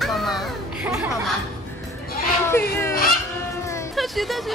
妈妈，妈妈，可爱！特写特写，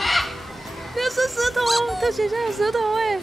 那是舌头，特写下有舌头哎，人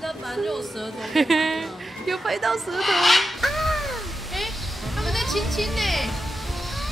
家本来就有舌头。嘿嘿，有拍到舌头啊！哎，他们在亲亲呢，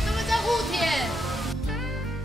他们在互舔。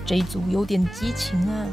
这一组有点激情啊！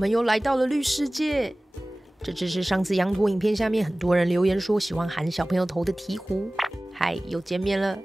们又来到了绿世界，这只是上次羊驼影片下面很多人留言说喜欢含小朋友头的鹈鹕。嗨，又见面了。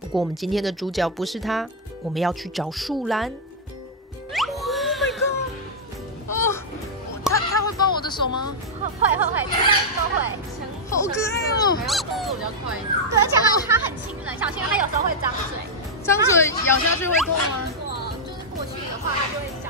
不过我们今天的主角不是他，我们要去找树兰。哦，他他会抱我的手吗？会会会，这样都会。好可爱哦！还要动作比较快一点。对，而且它它很亲人，小心它有时候会张嘴。张嘴咬下去会痛吗？我就是过去的话，它就会。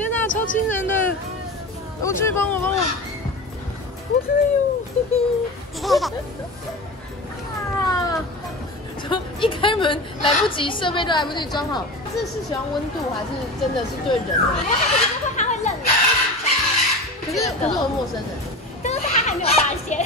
天哪，超亲人的！我去帮我帮我，我可以哦！啊！就一开门来不及，设备都来不及装好。这是喜欢温度还是真的是对人的？可是可是我陌生人。但 是他还没有发现，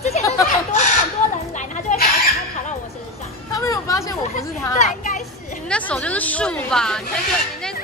之前就是很多很多人来，他就会想要赶快爬到我身上。他没有发现我不是他。对，应该是。你那手就是树吧？你那个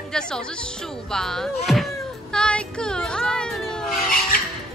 你的手是树吧？太可爱了，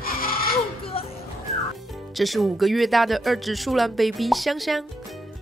好可爱。这是五个月大的二指树懒 baby 香香。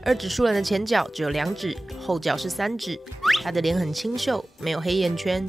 二指树懒的前脚只有两指，后脚是三指。它的脸很清秀，没有黑眼圈。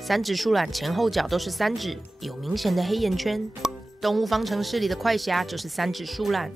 三指树懒前后脚都是三指，有明显的黑眼圈。动物方程式里的快侠就是三指树懒。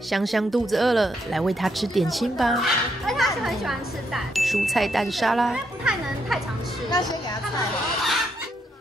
香香肚子饿了，来喂它吃点心吧。而且它是很喜欢吃蛋，蔬菜蛋沙拉。不太能太常吃。那先给它菜。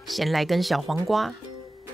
先来根小黄瓜，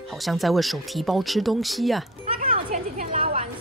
好像在喂手提包吃东西呀、他看我前几天拉完屎。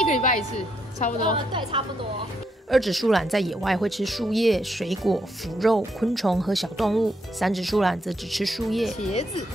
一个礼拜一次，差不多。呃，对，差不多。二指树懒在野外会吃树叶、水果、腐肉、昆虫和小动物，三指树懒则只吃树叶。茄子。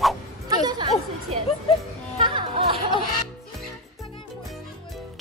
它最喜欢吃茄子，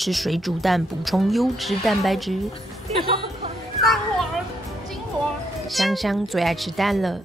吃水煮蛋补充优质蛋白质。蛋黄，精华。香香最爱吃蛋了。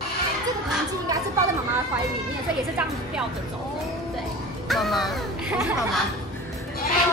这个年纪应该是抱在妈妈的怀里面，所以也是这样子吊着走的。对，妈妈，妈妈。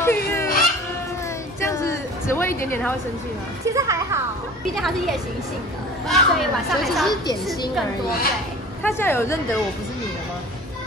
可以耶！这样子只喂一点点，他会生气吗？其实还好，毕竟它是夜行性的，所以晚上还是点心更多。而已对，他现在有认得我不是你了吗？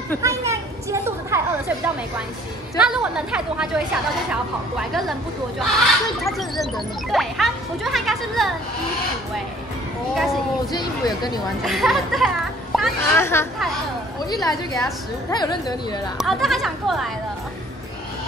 他应该今天肚子太饿了，所以比较没关系。那如果人太多，他就会吓到，就想要跑过来；跟人不多就好。所以他真的认得你。对他，我觉得他应该是认衣服哎，应该是衣服。我这件衣服也跟你完全不一样。对啊，他太饿了。我一来就给他食物，他有认得你了啦。啊，但他想过来了。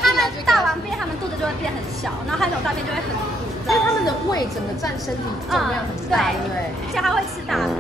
他们大完便，他们肚子就会变很小，然后还没有大便就会很鼓。因为他们的胃整个占身体重量很大，对不对？而且他会吃大便，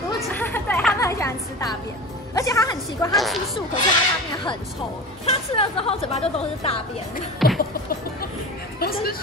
不会吃，对，他们很喜欢吃大便。而且它很奇怪，它吃素，可是它大便很臭。它吃了之后，嘴巴就都是大便。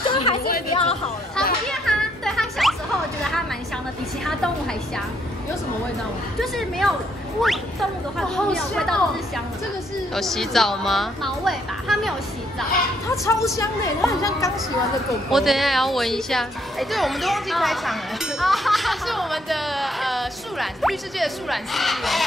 就还是比较好了。它因为它对它小时候觉得它蛮香的，比其他动物还香。有什么味道吗？就是没有味动物的话，就没有味道都是香的。这个是有洗澡吗？毛味吧，它没有洗澡。它超香的，它很像刚洗完的狗狗。我等一下也要闻一下。哎，对，我们都忘记开场了。啊，这 是我们的呃树懒，绿世界的树懒是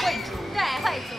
会煮。对，会煮。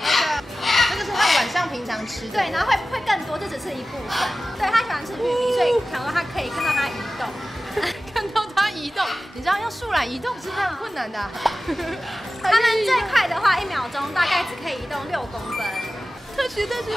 这个是它晚上平常吃的。对，然后会会更多，这只是一部分。对，它喜欢吃玉米，所以想说它可以看到它移动。看到它移动，你知道要树懒移动是非常困难的。他们最快的话，一秒钟大概只可以移动六公分。特写特写，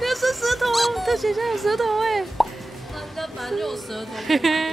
那是舌头，特写下有舌头哎。人家本来就有舌头。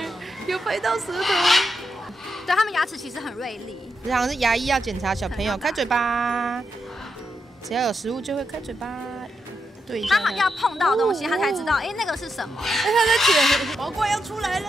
有拍到舌头。对，他们牙齿其实很锐利。这好像是牙医要检查小朋友开嘴巴，只要有食物就会开嘴巴。对，他好要碰到东西，他才知道，哎，那个是什么。哎，他在舔，毛怪要出来了。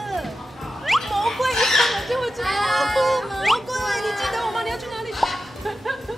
毛怪一出来就会知道。毛怪，你记得我吗？你要去哪里？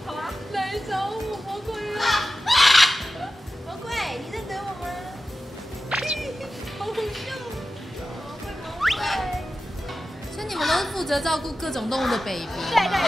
好啊，来找我，毛怪啊！毛怪，你认得我吗？好好笑，毛怪，毛怪。所以你们都是负责照顾各种动物的 baby，对对对，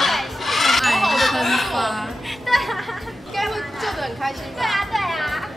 好好的喷发，对啊，应该会救得很开心吧？对啊，对啊。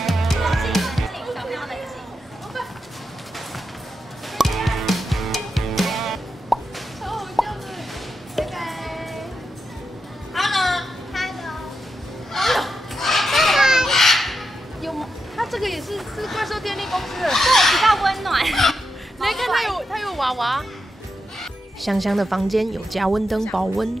香香的房间有加温灯保温，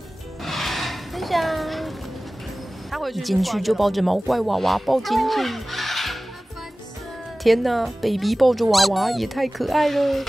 香一进去就抱着毛怪娃娃抱紧紧。天哪，baby 抱着娃娃也太可爱了。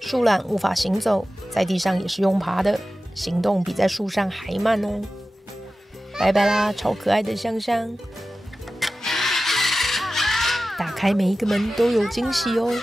树懒无法行走，在地上也是用爬的，行动比在树上还慢哦。拜拜啦，超可爱的香香。打开每一个门都有惊喜哦。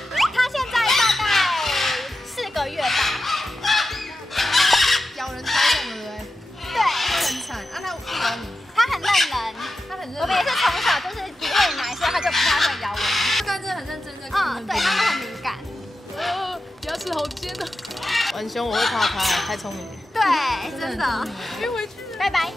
太聪明了。对，真的。可以回去。拜拜。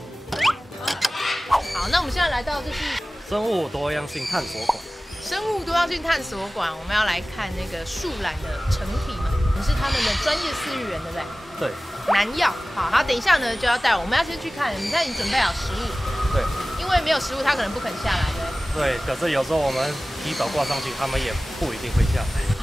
好，那我们现在来到就是生物多样性探索馆。生物多样性探索馆，我们要来看那个树懒的成体嘛。你是他们的专业饲育员，对不对？对南药，好，好，等一下呢就要带我们要先去看，你现在已经准备好食物，对因为没有食物它可能不肯下来的。对，可是有时候我们提早挂上去，他们也不一定会下来。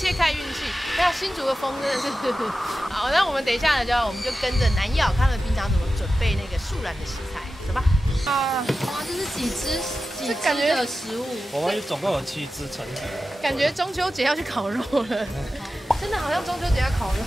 切看运气。哎呀，新竹的风真的是 好，那我们等一下呢，就要我们就跟着南药，他们平常怎么准备那个树懒的食材，走吧。啊，哇，这是几只几只这感觉的食物？我们总共有七只成体。感觉中秋节要去烤肉了，真的好像中秋节要烤肉，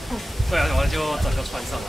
对啊，我们就整个穿上来。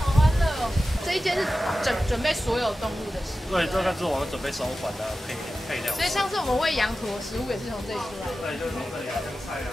好欢乐哦。这一间是准准备所有动物的食物，对，这个是我们准备收款的配配料。所以上次我们喂羊驼食物也是从这里出来的。对，就是从这里啊，生菜啊，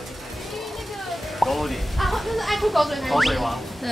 啊，那是爱吐口水男口水王。对，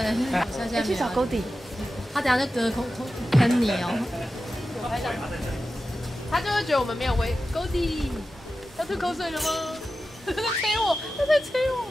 下下去找 Goldie，他等下就隔空空喷你哦。他就会觉得我们没有喂 Goldie，要吐口水了吗？他在催我，他在催我。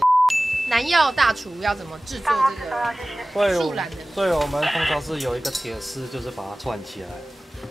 南药大厨要怎么制作这个？对，树懒的所以我们通常是有一个铁丝，就是把它串起来。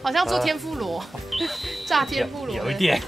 好像做天妇罗，炸天妇罗。有一。点。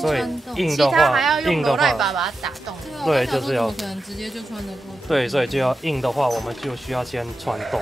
所以穿洞。其硬的话，他还要用硬的罗赖把话，把它打动。对就是要可能直接就穿得过。对，所以就要硬的话，我们就需要先穿洞。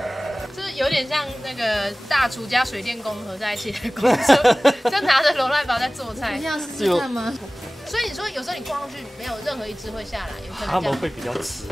就是有点像那个大厨加水电工合在一起的工作，就拿着罗赖宝在做菜你。想试试看吗？所以你说有时候你挂上去没有任何一只会下来，有可能他们。会比较迟，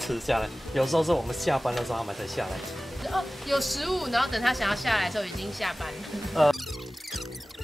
迟下来。有时候是我们下班的时候，他们才下来。哦，有食物，然后等他想要下来的时候已经下班了。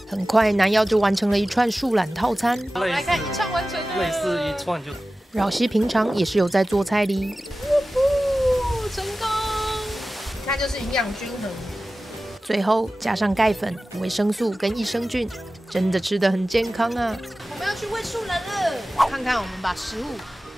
很快，男药就完成了一串树懒套餐。我们来看一串完成了，类似一串就老西平常也是有在做菜的，哦，成功！你看就是营养均衡。最后加上钙粉、维生素跟益生菌，真的吃得很健康啊！我们要去喂树人了，看看我们把食物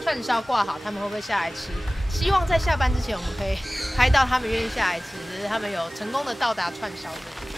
串烧挂好，他们会不会下来吃？希望在下班之前我们可以拍到他们愿意下来吃，就是他们有成功的到达串烧的。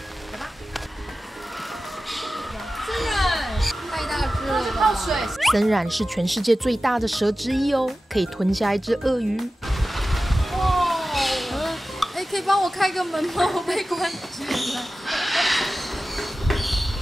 水。森然是全世界最大的蛇之一哦，可以吞下一只鳄鱼。哇，嗯，哎，可以帮我开个门吗？我被关起来。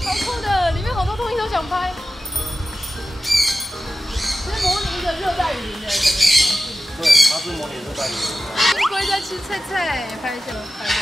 好酷的，里面好多东西都想拍。这是模拟一个热带雨林的整个。对，它是模拟热带雨林。乌龟在吃菜菜，拍一下，拍一下。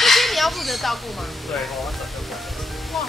这些你要负责照顾吗？对，我们整个过程。哇！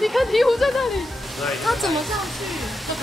你看鹈鹕在那里。对，它怎么上去？它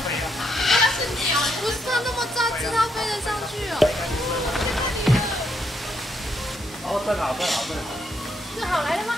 是鸟，不是它那么大只，它飞得上去哦。哦，正好，正好，正好。正好来了吗？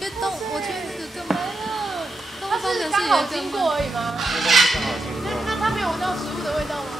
别动，我去那个干嘛了？它是刚好经过而已吗？应该是刚好经过。那它没有闻到食物的味道吗？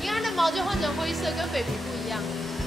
你看它的毛就换成灰色，跟北皮不一样，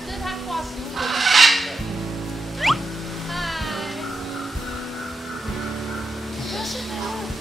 这是它挂食物的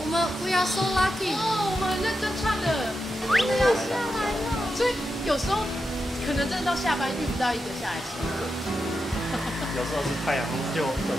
我们 we are so lucky。哦，我们很认真唱的，真的要下来了。所以有时候可能真的到下班遇不到一个下来吃，有时候是太阳就等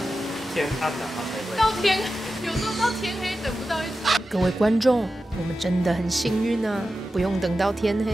天暗了，它才会。到天有时候到天黑等不到一只。各位观众，我们真的很幸运啊，不用等到天黑。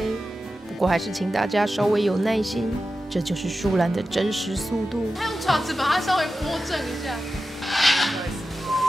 不过还是请大家稍微有耐心，这就是树懒的真实速度。他用爪子把它稍微拨正一下。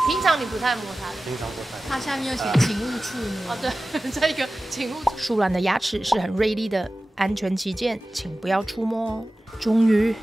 平常你不太摸它的。平常不太。它下面有写请勿触摸。哦，对，这一个请勿树懒的牙齿是很锐利的，安全起见，请不要触摸哦。终于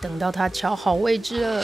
等到它瞧好位置了，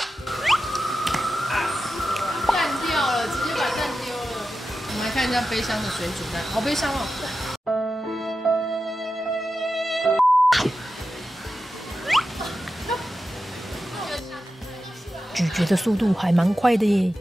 蛋掉了，直接把蛋丢了。我们来看一下悲伤的水煮蛋，好悲伤哦。咀嚼的速度还蛮快的耶。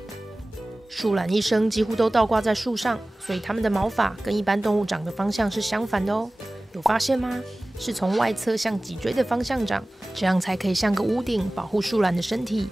树懒一生几乎都倒挂在树上，所以它们的毛发跟一般动物长的方向是相反的哦。有发现吗？是从外侧向脊椎的方向长，这样才可以像个屋顶保护树懒的身体。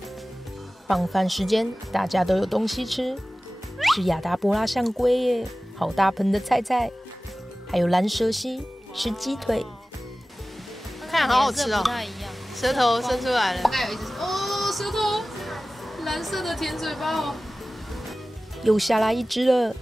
放饭时间，大家都有东西吃，是亚达伯拉象龟耶，好大盆的菜菜，还有蓝蛇蜥吃鸡腿，看好好吃哦颜色不，太一样。舌头伸出来了，应该有一只哦，舌头蓝色的甜嘴巴哦。又下来一只了。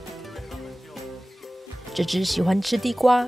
这只喜欢吃地瓜，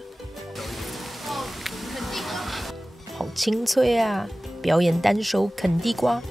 好清脆啊！表演单手啃地瓜，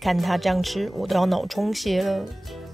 看它这样吃，我都要脑充血了。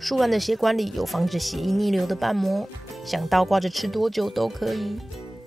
树懒的血管里有防止血液逆流的瓣膜，想倒挂着吃多久都可以。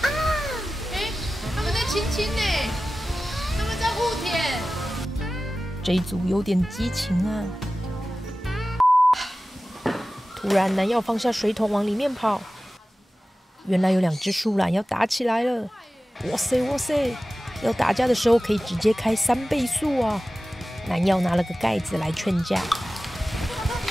啊哎，他们在亲亲呢，他们在互舔。这一组有点激情啊！突然，南耀放下水桶往里面跑，原来有两只树懒要打起来了！哇塞哇塞！要打架的时候可以直接开三倍速啊！南耀拿了个盖子来劝架，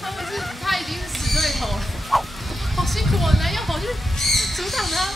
他们是他已经是死对头了，好辛苦啊，男友跑去阻挡他。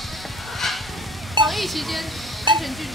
防疫期间安全距离。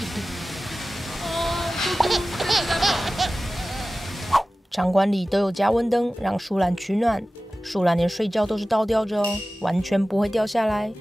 场馆里都有加温灯，让树懒取暖。树懒连睡觉都是倒吊着哦，完全不会掉下来。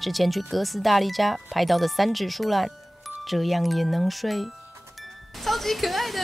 之前去哥斯达黎加拍到的三指树懒，这样也能睡。超级可爱的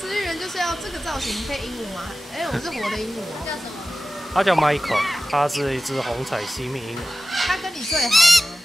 私域人就是要这个造型配鹦鹉吗？哎，我们是活的鹦鹉哦。叫什么？它叫 Michael，它是一只红彩西密鹦鹉，它跟你最好吗？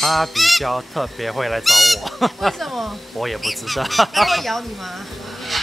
它比较特别会来找我，为什么？我也不知道，它会咬你吗？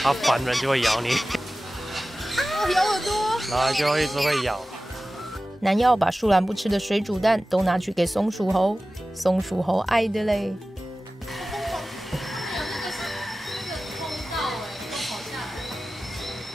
它烦人就会咬你，哦，咬耳朵。然后就一直会咬。南药把树懒不吃的水煮蛋都拿去给松鼠猴，松鼠猴爱的嘞。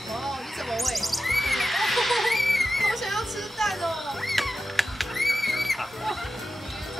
哦，你怎么喂？好想要吃蛋哦！哇，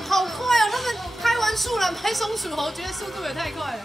好快哦！他们拍完树懒拍松鼠猴，觉得速度也太快了。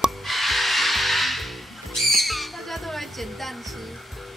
大家都来捡蛋吃。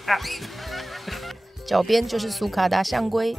脚边就是苏卡达象龟，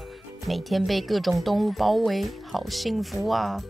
每天被各种动物包围，好幸福啊！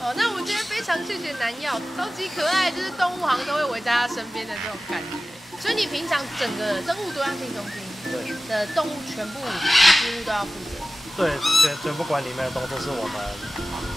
哦，那我们今天非常谢谢南药，超级可爱，就是动物好像都会围在他身边的这种感觉。所以你平常整个生物多样性中心对的动物全部你几乎都要负责。对，全全部馆里面的都都是我们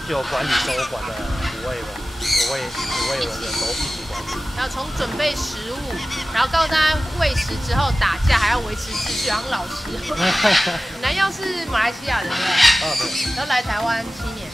就管理生物馆的五位人，五位五位人员都一起管理。然后从准备食物，然后告诉大家喂食之后打架还要维持秩序，好像老师。南耀是马来西亚人对不对？啊，对，然后来台湾七年，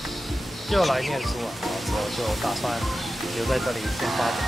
就来念书啊，然后之后就打算留在这里先发展。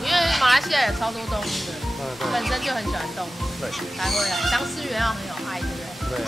哦，因为马来西亚也超多动物的，嗯，本身就很喜欢动物，对才会来。当饲员要很有爱，对不对？对对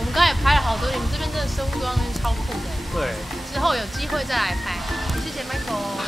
我们刚才也拍了好多，你们这边真的生物多样性超酷的，对，之后有机会再来拍。谢谢 Michael。